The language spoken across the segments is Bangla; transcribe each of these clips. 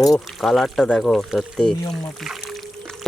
ও কালারটা দেখো সত্যি।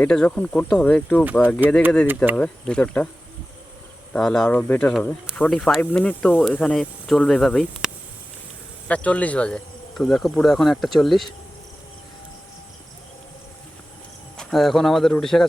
এটা যখন করতে হবে একটু গেদে গেদে দিতে হবে ভেতরটা তাহলে আরও বেটার হবে। ফোর্টি ফাইভ মিনিট তো এখানে চলবে এভাবেই। এটা চল্লিশ বাজে। তো দেখো পুরো এখন একটা চল্লিশ। এখন আমাদের রুটি শেখা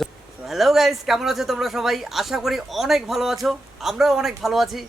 হ্যালো গাইস কেমন আছো তোমরা সবাই? আশা করি অনেক ভালো আছো। আমরাও অনেক ভালো আছি।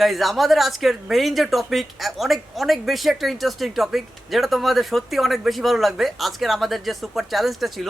গাইজ আমাদের আজকের মেইন যে টপিক অনেক অনেক বেশি একটা ইন্টারেস্টিং টপিক যেটা তোমাদের সত্যি অনেক বেশি ভালো লাগবে। আজকের আমাদের যে সুপার চ্যালেঞ্জটা ছিল,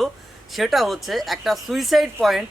সেটা হচ্ছে একটা সুইসাইড পয়েন্ট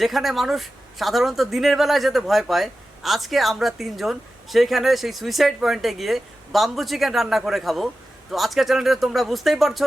যেখানে মানুষ সাধারণত দিনের বেলায় যেতে ভয় পায়। আজকে আমরা তিনজন, সেইখানে সেই সুইসাইড পয়েন্টে গিয়ে বাম্বু চিকেন রান্না করে খাব। তো আজকের চ্যানেলটা তোমরা বুঝতেই পারছ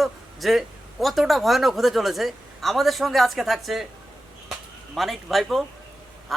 যে কতটা ভয়ানক হতে চলেছে। আমাদের সঙ্গে আজকে থাকছে মানিক ভাইপো,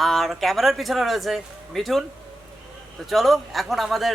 আর ক্যামেরার পিছনে রয়েছে মিঠুন। তো চলো, এখন আমাদের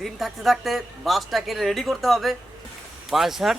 দিন থাকতে থাকতে বাসটা কেটে রেডি করতে হবে? বাস ঝাড়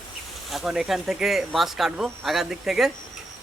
এখন এখান থেকে বাস কাটবো, আগার দিক থেকে,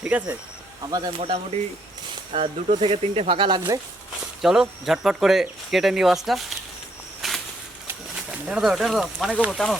ঠিক আছে? আমাদের মোটামুটি দুটো থেকে তিনটে ফাঁকা লাগবে। চলো, ঝটপট করে কেটে নিই বাসটা। টেনে দাও টেনে দাও মানে করব, টানো।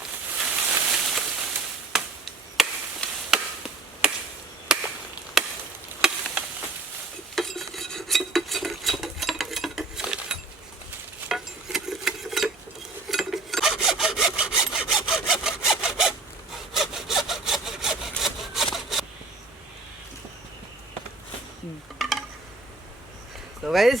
তো গাইজ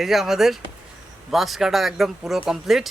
এই যে আমাদের বাস কাটা একদম পুরো কমপ্লিট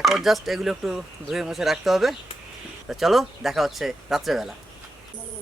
এখন জাস্ট এগুলো একটু ধুয়ে মুছে রাখতে হবে। তো চলো, দেখা হচ্ছে রাত্রেবেলা।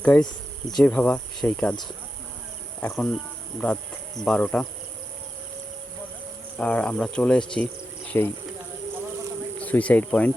গাইস যে ভাবা সেই কাজ। এখন রাত বারোটা। আর আমরা চলে এসেছি সেই সুইসাইড পয়েন্ট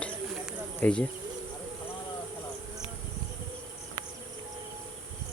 এই যে।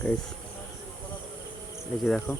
গাইস এই যে দেখো।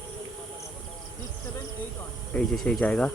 এই যে সেই জায়গা।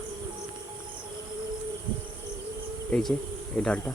এই যে এই ডালটা।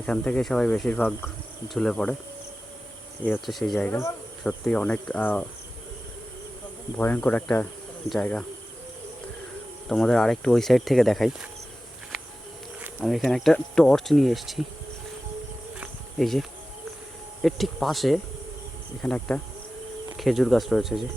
এখান থেকে সবাই বেশিরভাগ ঝুলে পড়ে। এই হচ্ছে সেই জায়গা। সত্যি অনেক ভয়ঙ্কর একটা জায়গা। তোমাদের আরেকটু ওই সাইড থেকে দেখাই। আমি এখানে একটা টর্চ নিয়ে এসেছি। এই যে, এর ঠিক পাশে এখানে একটা খেজুর গাছ রয়েছে যে।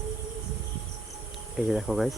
এই যে দেখো গাইস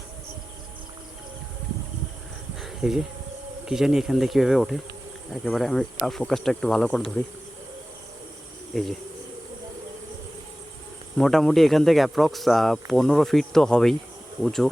এই যে, কী জানি এখান থেকে কীভাবে ওঠে। একেবারে আমি আর ফোকাসটা একটু ভালো করে ধরি। এই যে। মোটামুটি এখান থেকে অ্যাপ্রক্স পনেরো ফিট তো হবেই উঁচু।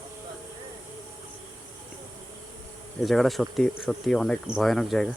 এই জায়গাটা সত্যি সত্যি অনেক ভয়ানক জায়গা।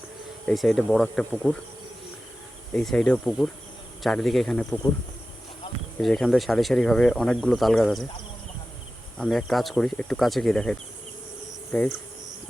এই সাইডে বড় একটা পুকুর। এই সাইডেও পুকুর। চারিদিকে এখানে পুকুর। এই যে এখান থেকে সারি সারিভাবে অনেকগুলো তাল গাছ আছে। আমি এক কাজ করি, একটু কাছে গিয়ে দেখাই।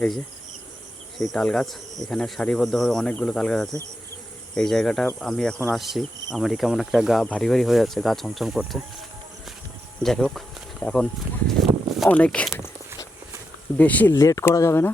এই যে, সেই তাল গাছ এখানে সারিবদ্ধভাবে অনেকগুলো তাল গাছ আছে। এই জায়গাটা আমি এখন আসছি। আমারই কেমন একটা গা ভারী ভারী হয়ে যাচ্ছে, গা ছমছম করছে যাই হোক, এখন অনেক বেশি লেট করা যাবে না।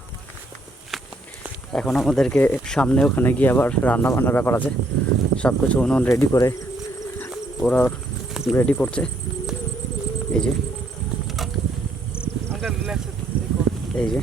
এখন আমাদেরকে সামনে ওখানে গিয়ে আবার রান্না বান্নার ব্যাপার আছে। সব কিছু উনুন রেডি করে ওরা রেডি করছে। এই যে। এই যে।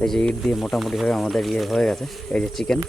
এই যে ইট দিয়ে মোটামুটিভাবে আমাদের ইয়ে হয়ে গেছে। এই যে চিকেন।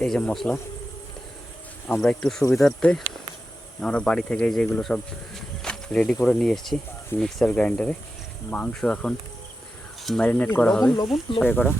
এই যে মশলা। আমরা একটু সুবিধার্থে আমরা বাড়ি থেকে যেগুলো সব রেডি করে নিয়ে এসেছি মিক্সার গ্রাইন্ডারে মাংস এখন ম্যারিনেট করা হবে। স্প্রে করা।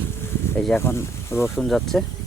এই যে এখন রসুন যাচ্ছে।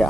এই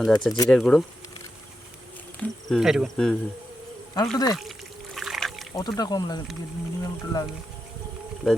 এখন যাচ্ছে জিরের গুঁড়ো। হুম, হুম হুম। দে। অতটা কম লাগে লাগে।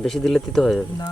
বেশি দিলে তিতো হয়ে যাবে। না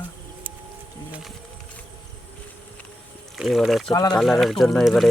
এবারে হচ্ছে কালারের জন্য এবারে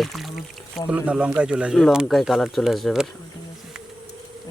লঙ্কায় চলে আসবে। লঙ্কায় কালার চলে আসবে এবার।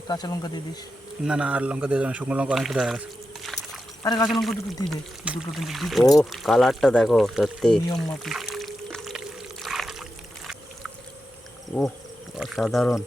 কাঁচা লঙ্কা দিয়ে দিস। না না আর লঙ্কা দিয়ে শুকনো লঙ্কা অনেকটা দেওয়া গেছে। আরে কাঁচা লঙ্কা দুটো দিয়ে দে। দুটো ও কালারটা দেখো সত্যি। নিয়ম মাফিক। ও অসাধারণ।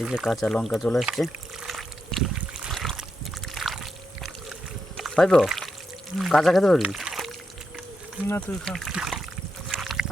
এই যে কাঁচা লঙ্কা চলে এসছে। পাইবো? কাঁচা খেতে পারবি? না তুই খা।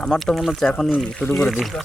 আমার তো মনে হচ্ছে এখনই শুরু করে দিই।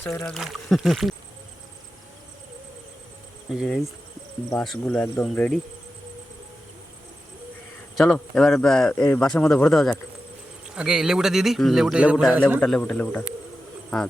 এই যে বাঁশগুলো একদম রেডি চলো এবার এই বাসের মধ্যে ভরে দেওয়া যাক। আগে এই লেবুটা দিয়ে হুম, লেবুটা লেবুটা লেবুটা লেবুটা লেবুটা। হ্যাঁ।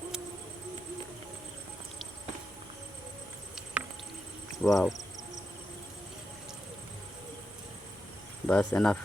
ওয়াও। বাস এনাফ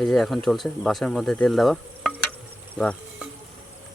এই যে এখন চলছে বাসের মধ্যে তেল দেওয়া। বাহ।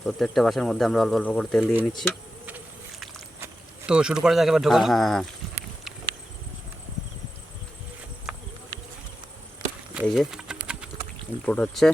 প্রত্যেকটা বাসের মধ্যে আমরা অল্প অল্প করে তেল দিয়ে নিচ্ছি। তো শুরু করা যাক এবার হ্যাঁ ঢোকানো হ্যাঁ হ্যাঁ। এই যে ইনপুট হচ্ছে।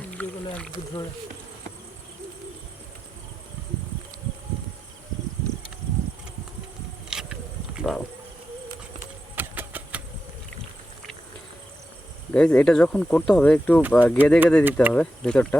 এটা যখন করতে হবে, একটু গেঁদে গেদে দিতে হবে ভেতরটা,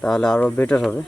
তাহলে আরও বেটার হবে।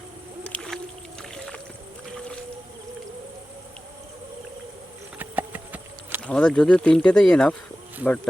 আমাদের যদিও তিনটেতেই এনাফ বাট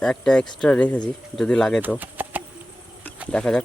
একটা এক্সট্রা রেখেছি যদি লাগে তো। দেখা যাক।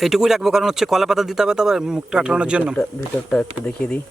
এইটুকুই রাখব কারণ হচ্ছে কলা পাতা দিতে হবে তো আবার মুখটা আটানোর জন্য। ভিতরটা- একটু দেখিয়ে দিই।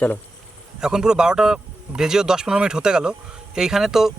চলো। এখন পুরো বারোটা বেজেও দশ পনেরো মিনিট হতে গেল। এইখানে তো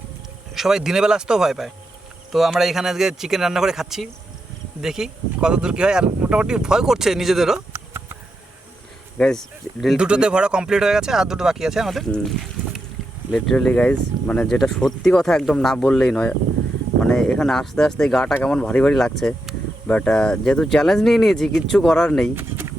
সবাই দিনের বেলা আসতেও ভয় পায়। তো আমরা এখানে আজকে চিকেন রান্না করে খাচ্ছি। দেখি কত দূর কী হয়। আর মোটামুটি ভয় করছে নিজেদেরও। গাইজ দুটোতে ভরা কমপ্লিট হয়ে গেছে আর দুটো বাকি আছে আমাদের। লিটারালি গাইজ মানে যেটা সত্যি কথা একদম না বললেই নয়। মানে এখানে আস্তে আস্তে গাটা কেমন ভারী ভারী লাগছে। বাট যেহেতু চ্যালেঞ্জ নিয়ে নিয়েছি কিচ্ছু করার নেই।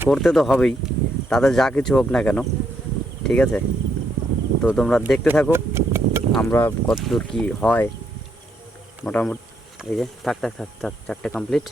করতে তো হবেই। তাদের যা কিছু হোক না কেন। ঠিক আছে? তো তোমরা দেখতে থাকো। আমরা কতদূর কি হয়। মোটামুটি, এই যে, থাক থাক থাক থাক, চারটে কমপ্লিট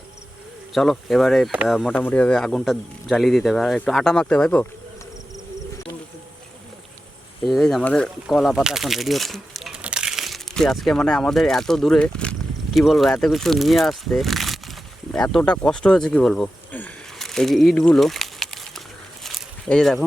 চলো, এবারে মোটামুটিভাবে আগুনটা জ্বালিয়ে দিতে হবে। আর একটু আটা মাখতে ভাইপো এই যে আমাদের কলা পাতা এখন রেডি হচ্ছে। আজকে মানে আমাদের এত দূরে, কি বলব, এত কিছু নিয়ে আসতে এতটা কষ্ট হয়েছে, কি বলব? এই যে ইটগুলো, এই যে দেখো,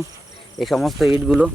এই সমস্ত ইটগুলো,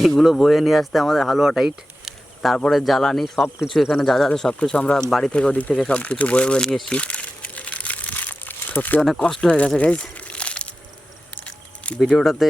এইগুলো বয়ে নিয়ে আসতে আমাদের হালুয়া টাইট তারপরে জ্বালানি সব কিছু এখানে যা যা আছে সব কিছু আমরা বাড়ি থেকে ওদিক থেকে সব কিছু বয়ে বয়ে নিয়ে এসেছি। সত্যি অনেক কষ্ট হয়ে গেছে গাইজ ভিডিওটাতে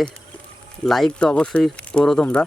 লাইক তো অবশ্যই করো তোমরা।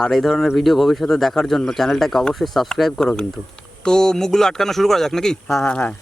আর এই ধরনের ভিডিও ভবিষ্যতে দেখার জন্য চ্যানেলটাকে অবশ্যই সাবস্ক্রাইব করো কিন্তু। তো মুখগুলো আটকানো শুরু করা যাক নাকি? হ্যাঁ হ্যাঁ হ্যাঁ।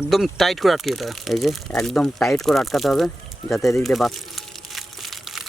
একদম টাইট করে আটকে হবে এই যে একদম টাইট করে আটকাতে হবে যাতে এদিক দিয়ে বাস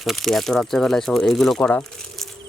সত্যি এত রাত্রেবেলায় সব এইগুলো করা।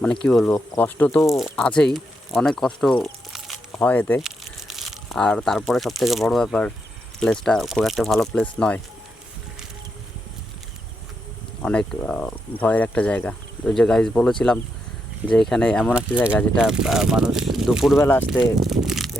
মানে কি বলব, কষ্ট তো আছেই, অনেক কষ্ট হয় এতে। আর তারপরে সব থেকে বড়ো ব্যাপার প্লেসটা খুব একটা ভালো প্লেস নয়। অনেক ভয়ের একটা জায়গা। ওই যে গাইজ বলেছিলাম যে এখানে এমন একটা জায়গা যেটা মানুষ দুপুরবেলা আসতে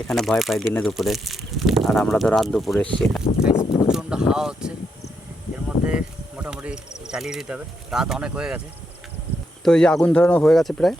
এখানে ভয় পায় দিনে দুপুরে। আর আমরা তো রাত দুপুরে এসছি প্রচণ্ড হাওয়া হচ্ছে। এর মধ্যে মোটামুটি চালিয়ে দিতে হবে। রাত অনেক হয়ে গেছে। তো এই যে আগুন ধরানো হয়ে গেছে প্রায়।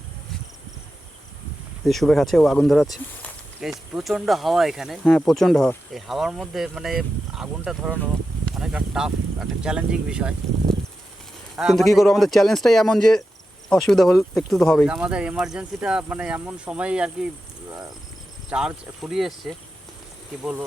এই শুভে খাচ্ছে ও আগুন ধরাচ্ছে। প্রচণ্ড হাওয়া এখানে। হ্যাঁ প্রচণ্ড হাওয়া। এই হাওয়ার মধ্যে মানে আগুনটা ধরানো অনেকটা টাফ একটা চ্যালেঞ্জিং বিষয়। হ্যাঁ, কিন্তু কি করব আমাদের চ্যালেঞ্জটাই এমন যে অসুবিধা হল একটু তো হবেই। আমাদের এমার্জেন্সিটা মানে এমন সময় আর কি চার্জ ফুরিয়ে এসছে। কি বলব?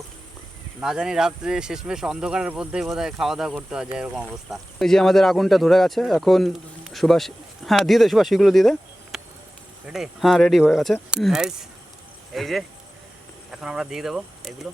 না জানি রাত্রে শেষমেশ অন্ধকারের মধ্যেই বোধহয় খাওয়া দাওয়া করতে হয় যায় এরকম অবস্থা। এই যে আমাদের আগুনটা ধরে গেছে এখন সুভাষ হ্যাঁ দিয়ে দে সুভাষ এগুলো দিয়ে দে। রেডি হ্যাঁ রেডি হয়ে গেছে। গাইস এই যে এখন আমরা দিয়ে দেবো এগুলো।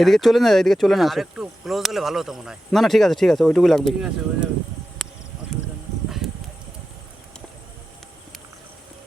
এদিকে চলে না এদিকে চলে না আর একটু ক্লোজ হলে ভালো হতো মনে হয়। না না ঠিক আছে ঠিক আছে ওইটুকু লাগবে। ঠিক আছে হয়ে যাবে। অসুবিধা নেই।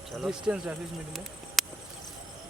চলো। ডিস্টেন্স রাখিস মিডিলে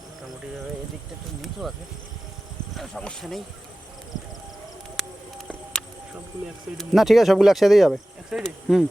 মোটামুটি যাবে এদিকটা একটু নিচু আছে। সমস্যা নেই। সবগুলো এক সাইডে না ঠিক আছে সবগুলো একসাথেই যাবে। এক সাইডে হুম।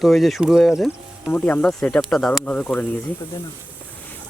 তো এই যে শুরু হয়ে গেছে। মোটামুটি আমরা সেট আপটা দারুণভাবে করে নিয়েছি। না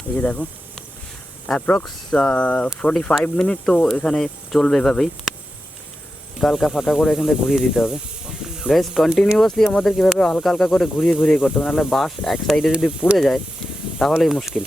এই যে দেখো অ্যাপ্রক্স ফর্টি ফাইভ মিনিট তো এখানে চলবে এভাবেই। হালকা ফাঁকা করে এখান থেকে ঘুরিয়ে দিতে হবে। গাইস কন্টিনিউয়াসলি আমাদের কীভাবে হালকা হালকা করে ঘুরিয়ে ঘুরিয়ে করতে হবে? নাহলে বাস এক সাইডে যদি পুড়ে যায় তাহলেই মুশকিল।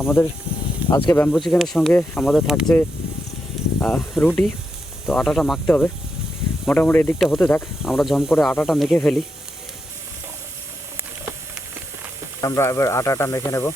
আমাদের আজকে ব্যাম্বু চিকেনের সঙ্গে আমাদের থাকছে রুটি। তো আটাটা মাখতে হবে। মোটামুটি এদিকটা হতে থাক। আমরা জম করে আটাটা মেখে ফেলি। আমরা এবার আটাটা মেখে নেব।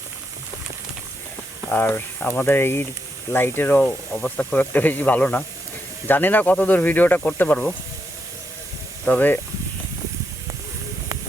আর আমাদের এই লাইটেরও অবস্থা খুব একটা বেশি ভালো না। জানি না কত দূর ভিডিওটা করতে পারব। তবে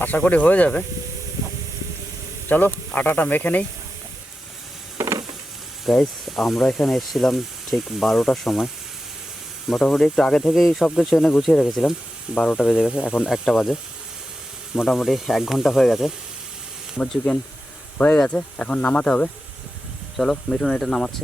আশা করি হয়ে যাবে। চলো, আটাটা মেখে নেই। গাইস আমরা এখানে এসেছিলাম ঠিক বারোটার সময়। মোটামুটি একটু আগে থেকেই সব কিছু এনে গুছিয়ে রেখেছিলাম। বারোটা বেজে গেছে, এখন একটা বাজে। মোটামুটি এক ঘণ্টা হয়ে গেছে। চিকেন হয়ে গেছে এখন নামাতে হবে। চলো মিঠুন এটা নামাচ্ছে।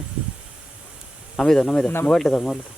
নামিয়ে দাও নামিয়ে দাও। মোবাইলটা দাও মোবাইলটা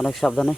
অনেক সাবধানে।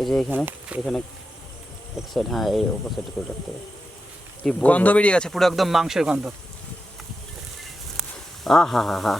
এই যে এখানে এখানে এক সাইড হ্যাঁ এই ওপর সাইড করে রাখতে হবে। কি গন্ধ বেরিয়ে গেছে পুরো একদম মাংসের গন্ধ। আহা হা হা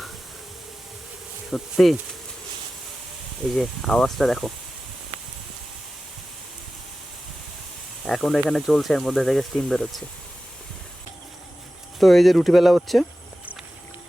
সত্যি? এই যে আওয়াজটা দেখো। এখন এখানে চলছে এর মধ্যে থেকে স্টিম বেরোচ্ছে। তো এই যে রুটি বেলা হচ্ছে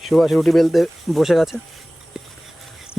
সুভাষ রুটি বেলতে বসে গেছে।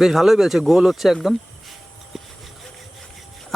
বেশ ভালোই বেলছে গোল হচ্ছে একদম।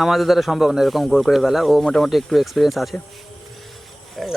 আমাদের দ্বারা সম্ভব না এরকম গোল করে বেলা ও মোটামুটি একটু এক্সপিরিয়েন্স আছে।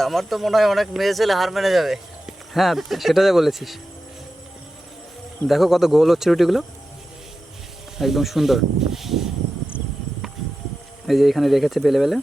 আমার তো মনে হয় অনেক মেয়ে ছেলে হার মেনে যাবে। হ্যাঁ সেটা যা বলেছিস। দেখো কত গোল হচ্ছে রুটিগুলো। একদম সুন্দর। এই যে এখানে রেখেছে বেলে বেলে।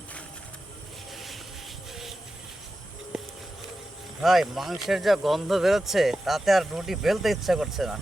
ভাই মাংসের যা গন্ধ বেরোচ্ছে তাতে আর রুটি বেলতে ইচ্ছা করছে না।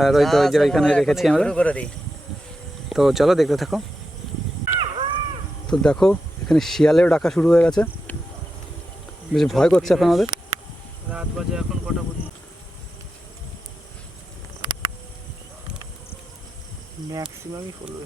আর ওই তো ওই যে ওইখানে রেখেছি আমরা। করে দিই। তো চলো দেখতে থাকো। তো দেখো এখানে শিয়ালেও ডাকা শুরু হয়ে গেছে। বেশ ভয় করছে এখন আমাদের রাত বাজে এখন কটা পর্যন্ত? ম্যাক্সিমামই ফুলবে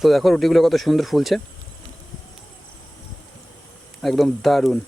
তো দেখো রুটিগুলো কত সুন্দর ফুলছে। একদম দারুণ।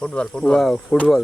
Football football. Wow football.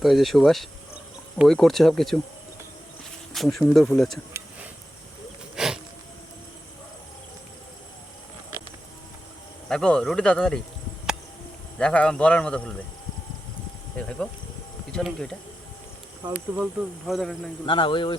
তো এই যে সুভাষ ওই করছে সব কিছু একদম সুন্দর ফুলেছে ভাইপো রুটি দাও তাড়াতাড়ি। দেখো এখন বলার মতো ফুলবে। এই ভাইপো পিছনে কি ওইটা ফালতু ফালতু ভয় দেখাস না না না ওই ওই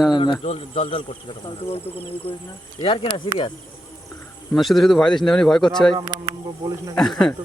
না জল জল জল তখন। ফালতু ফালতু কোনো ই করিস না। ইয়ার কি না সিরিয়াস? না শুধু শুধু ভয় দিস না এমনি ভয় করছে ভাই। বলিস না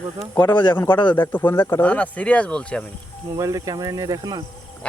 কথা। কটা বাজে এখন? কটা বাজে? দেখ তো ফোনে দেখ কটা বাজে। না সিরিয়াস বলছি আমি। মোবাইলটা ক্যামেরা নিয়ে দেখ না।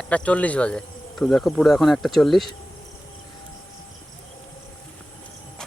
একটা চল্লিশ বাজে। তো দেখো পুরো এখন একটা চল্লিশ।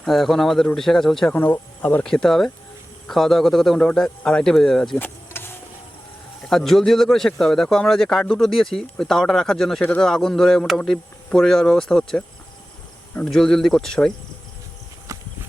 আর এখন আমাদের রুটি শেখা চলছে এখনও আবার খেতে হবে। খাওয়া দাওয়া করতে করতে মোটামুটি আড়াইটে বেজে যাবে আজকে। আর জলদি জলদি করে শেখতে হবে। দেখো আমরা যে কাঠ দুটো দিয়েছি ওই তাওয়াটা রাখার জন্য সেটাতেও আগুন ধরে মোটামুটি পড়ে যাওয়ার ব্যবস্থা হচ্ছে। একটু জলদি জলদি করছে সবাই।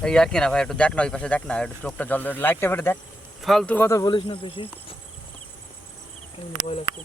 এই আর কি না ভাই একটু দেখ না ওই পাশে দেখ না একটু জল লাইটটা ফেটে দেখ। ফালতু কথা বলিস না বেশি। ভয় লাগছে।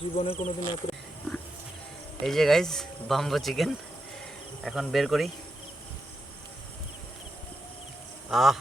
জীবনে কোনোদিন এত এই যে বাম্বো চিকেন এখন বের করি। আহ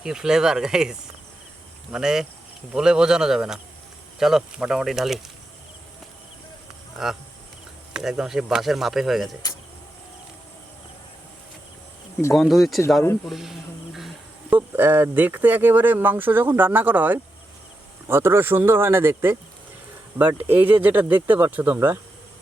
কি ফ্লেভার গাইজ মানে বলে বোঝানো যাবে না। চলো মোটামুটি ঢালি। আহ একদম সেই বাঁশের মাপে হয়ে গেছে। গন্ধ দিচ্ছে দারুণ। তো দেখতে একেবারে মাংস যখন রান্না করা হয় অতটা সুন্দর হয় না দেখতে। বাট এই যে যেটা দেখতে পাচ্ছ তোমরা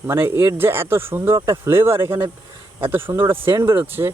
মানে এর যে এত সুন্দর একটা ফ্লেভার এখানে এত সুন্দর একটা সেন্ট বেরোচ্ছে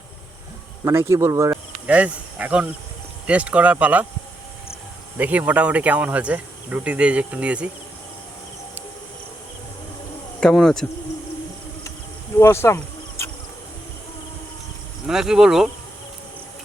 মানে কি বলব? গাইজ এখন টেস্ট করার পালা। দেখি মোটামুটি কেমন হয়েছে। রুটি দিয়ে যে একটু নিয়েছি। কেমন হচ্ছে অসাম মানে কি বলব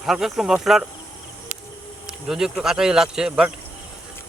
হালকা একটু মশলার যদি একটু কাঁচাই লাগছে বাট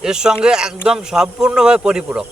এর সঙ্গে একদম সম্পূর্ণভাবে পরিপূরক।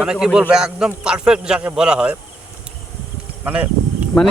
মানে কি বলব একদম পারফেক্ট যাকে বলা হয়। মানে মানে।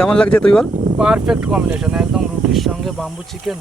কেমন লাগছে তুই বল? পারফেক্ট কম্বিনেশন একদম রুটির সঙ্গে বাম্বু চিকেন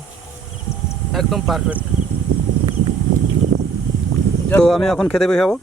একদম পারফেক্ট তো আমি এখন খেতে বসাবো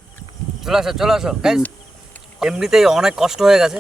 চলে আসো চলে আসো। এমনিতেই অনেক কষ্ট হয়ে গেছে।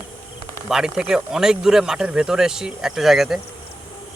বাড়ি থেকে অনেক দূরে মাঠের ভেতরে এসেছি একটা জায়গাতে।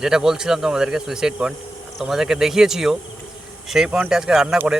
যেটা বলছিলাম তোমাদেরকে সুইসাইড পয়েন্ট তোমাদেরকে দেখিয়েছিও সেই পয়েন্টে আজকে রান্না করে।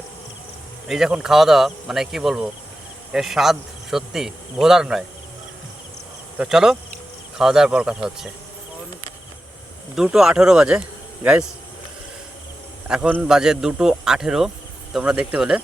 এই যখন খাওয়া দাওয়া মানে কি বলব, এর স্বাদ সত্যি ভোলার নয়। তো চলো খাওয়া দাওয়ার পর কথা হচ্ছে। দুটো আঠেরো বাজে গাইস এখন বাজে দুটো আঠেরো, তোমরা দেখতে পেলে।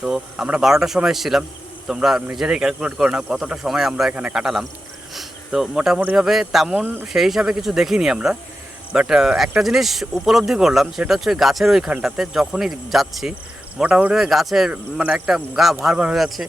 তো আমরা বারোটার সময় এসেছিলাম। তোমরা নিজেরাই ক্যালকুলেট করে নাও কতটা সময় আমরা এখানে কাটালাম। তো মোটামুটিভাবে তেমন সেই হিসাবে কিছু দেখিনি আমরা। বাট একটা জিনিস উপলব্ধি করলাম সেটা হচ্ছে গাছের ওইখানটাতে যখনই যাচ্ছি মোটামুটি গাছের মানে একটা গা ভার ভার হয়ে যাচ্ছে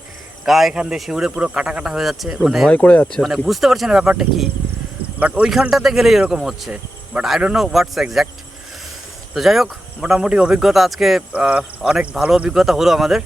গা এখান দিয়ে শিউরে পুরো কাটা কাটা হয়ে যাচ্ছে মানে ভয় করে যাচ্ছে মানে বুঝতে পারছি না ব্যাপারটা কি বাট ওইখানটাতে গেলে এরকম হচ্ছে। But I don't know what's exact তো যাই হোক মোটামুটি অভিজ্ঞতা আজকে অনেক ভালো অভিজ্ঞতা হলো আমাদের।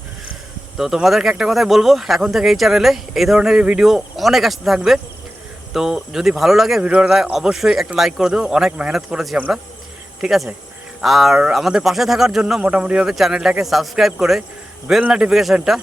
তো তোমাদেরকে একটা কথাই বলব, এখন থেকে এই চ্যানেলে এই ধরনের ভিডিও অনেক আসতে থাকবে। তো যদি ভালো লাগে ভিডিওটা অবশ্যই একটা লাইক করে দেবো অনেক মেহনত করেছি আমরা, ঠিক আছে? আর আমাদের পাশে থাকার জন্য মোটামুটিভাবে চ্যানেলটাকে সাবস্ক্রাইব করে বেল নোটিফিকেশানটা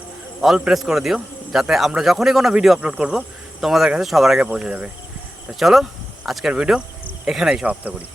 অল প্রেস করে দিও, যাতে আমরা যখনই কোনো ভিডিও আপলোড করব, তোমাদের কাছে সবার আগে পৌঁছে যাবে। তো চলো, আজকের ভিডিও এখানেই সমাপ্ত করি।